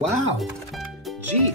Wow. Jeep.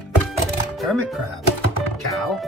Hermit crab. Cow.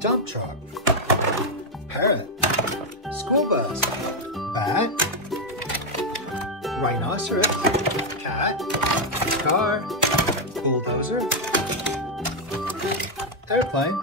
Dump truck. Parrot. School bus. Bat. Rhinoceros. Cat. Car. Bulldozer. Airplane.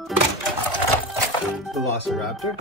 Velociraptor.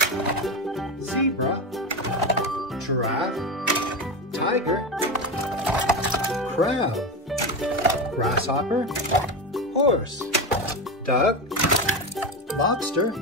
Zebra. Giraffe. Tiger. Crab. Grasshopper. Horse. Duck. Lobster.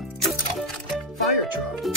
Fire truck.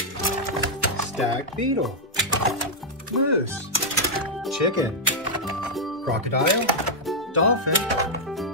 Stag beetle. Moose. Chicken. Crocodile. Dolphin.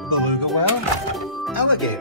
Beluga whale. Alligator.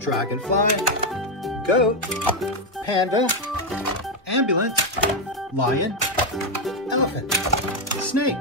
Dragonfly. Goat. Panda. Ambulance. Lion. Elephant. Snake.